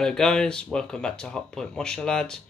Hello guys, welcome back to Hotpoint Washer Lads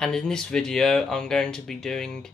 and in this video I'm going to be doing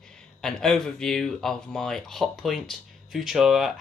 an overview of my Hotpoint Futura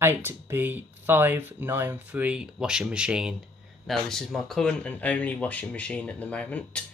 HF8B593 washing machine. Now this is my current and only washing machine at the moment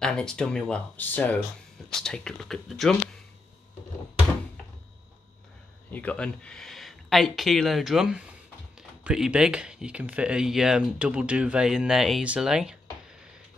and it's done me well. So let's take a look at the drum. You've got an 8 kilo drum pretty big. You can fit a um, double duvet in there easily.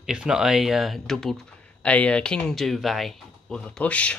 If not a uh, double, a uh, king duvet with a push.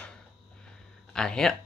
And yeah,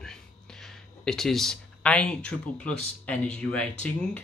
it is a triple plus energy rating,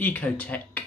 Ecotech,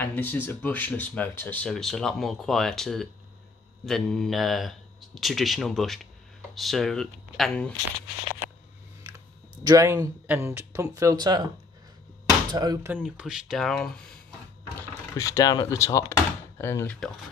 and this is a brushless motor, so it's a lot more quieter than uh, traditional brushed. So and drain and pump filter to open, you push down, push down at the top, and then lift off.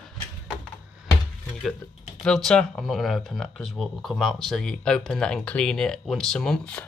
And you get the filter. I'm not going to open that because water will come out. So you open that and clean it once a month.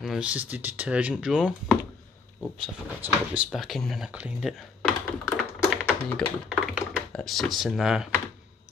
And this is the detergent drawer. Oops, I forgot to put this back in and I cleaned it. And you got the, that sits in there.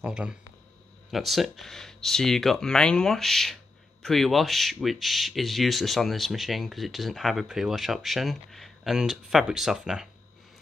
Hold on. That's it. So you got main wash pre-wash which is useless on this machine because it doesn't have a pre-wash option and fabric softener.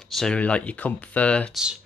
So like your comfort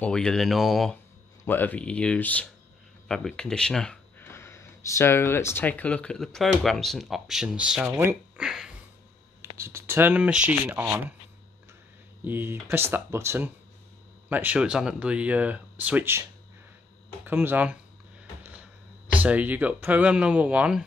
or your Lenor whatever you use fabric conditioner. So let's take a look at the programs and options shall we? So to turn the machine on you press that button make sure it's on at the uh, switch. Comes on. So you got program number one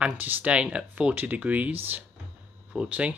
anti-stain at 40 degrees 40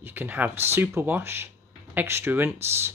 you can have super wash extra rinse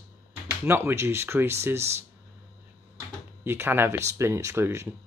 not reduce creases. You can have it spin exclusion.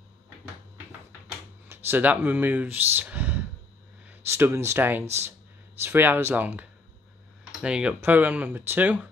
So that removes stubborn stains. It's three hours long. Then you got program number two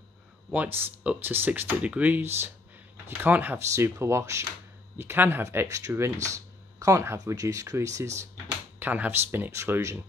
whites up to 60 degrees. You can't have super wash you can have extra rinse. Can't have reduced creases can have spin exclusion.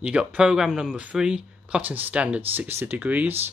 You got program number three, cotton standard 60 degrees.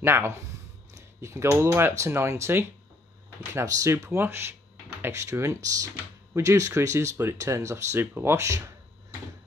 Now, you can go all the way up to 90. You can have super wash, extra rinse, reduce creases, but it turns off super wash,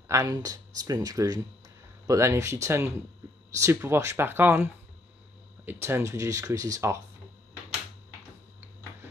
and spin exclusion. But then if you turn super wash back on, it turns reduce creases off.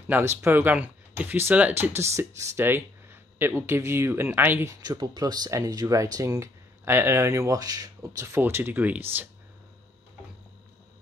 Now this program, if you select it to 60, it will give you an A triple plus energy rating uh, and only wash up to 40 degrees.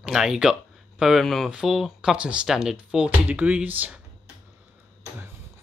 Now you got program number 4, cotton standard 40 degrees.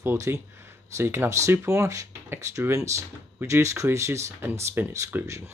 40. So you can have super wash, extra rinse, reduce creases and spin exclusion.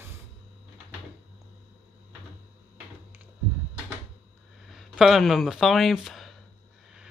Program number 5,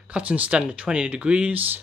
cotton standard 20 degrees.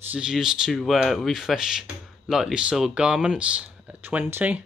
This is used to uh, refresh lightly soiled garments at 20.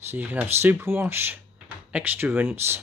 So you can have super wash, extra rinse,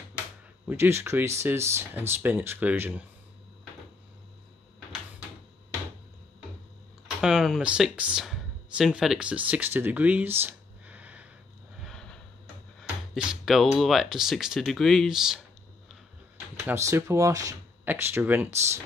reduce creases and spin exclusion. Power number 6, synthetics at 60 degrees. This go all the way up to 60 degrees. You can have super wash, extra rinse,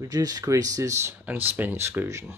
reduce creases and spin exclusion.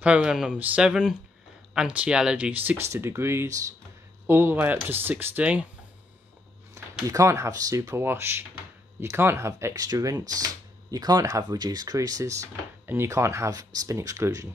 Program number 7, anti-allergy 60 degrees, all the way up to 60. You can't have super wash, you can't have extra rinse, you can't have reduced creases, and you can't have spin exclusion.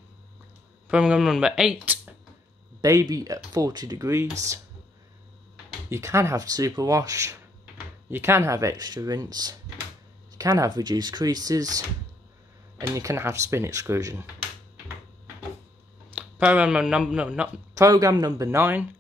Program number 8, baby at 40 degrees. You can have super wash, you can have extra rinse, you can have reduced creases, and you can have spin exclusion. Program number no, not program number nine,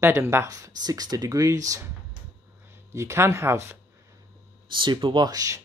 bed and bath 60 degrees. You can have super wash,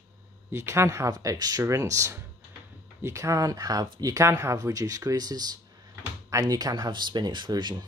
you can have extra rinse, you can have you can have reduced creases, and you can have spin exclusion.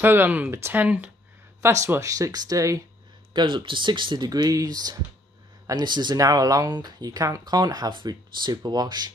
Program number 10, fast wash 60, goes up to 60 degrees, and this is an hour long. You can't, can't have super wash,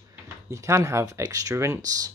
you can have extra rinse,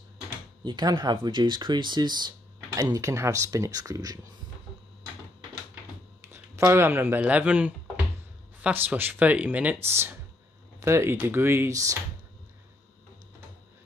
you can have reduced creases, and you can have spin exclusion. Program number 11, fast wash 30 minutes, 30 degrees.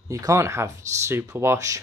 You can't have super wash,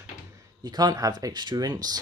you can't have extra rinse,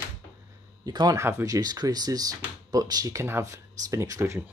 you can't have reduced creases, but you can have spin exclusion.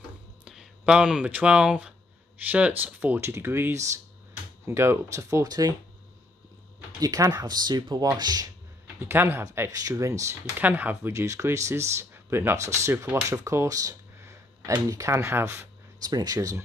Program number 12, shirts 40 degrees, can go up to 40. You can have super wash, you can have extra rinse, you can have reduced creases, but not a super wash of course, and you can have spin exclusion.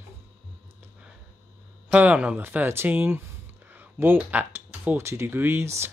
Program number 13, wool at 40 degrees.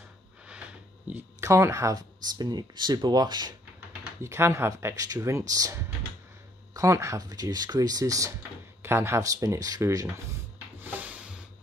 You can't have spin super wash, you can have extra rinse, can't have reduced creases, can have spin exclusion.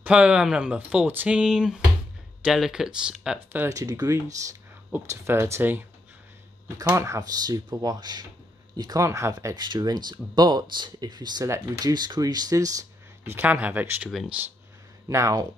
Program number 14, delicates at 30 degrees up to 30. You can't have super wash, you can't have extra rinse, but if you select reduced creases, you can have extra rinse. Now,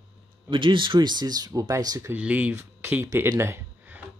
reduced creases will basically leave, keep it in a,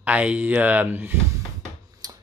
a um,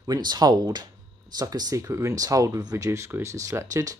rinse hold. It's like a secret rinse hold with reduced creases selected.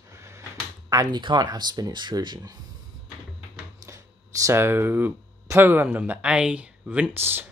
And you can't have spin exclusion. So program number A, rinse.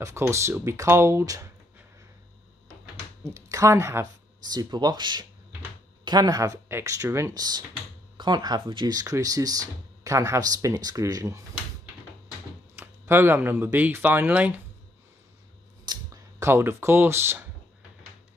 Of course it'll be cold. Can have super wash. Can have extra rinse. Can't have reduced creases. Can have spin exclusion. Program number B, finally. Cold of course.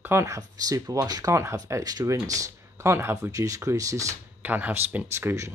Can't have super wash. Can't have extra rinse. Can't have reduced creases. Can have spin exclusion.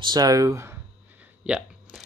So, yeah,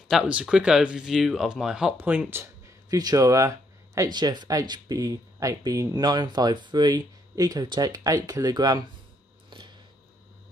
that was a quick overview of my Hotpoint Futura HFHB8B953 Ecotech 8kg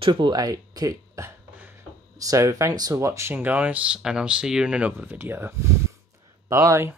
triple eight kit. So thanks for watching guys and I'll see you in another video. Bye.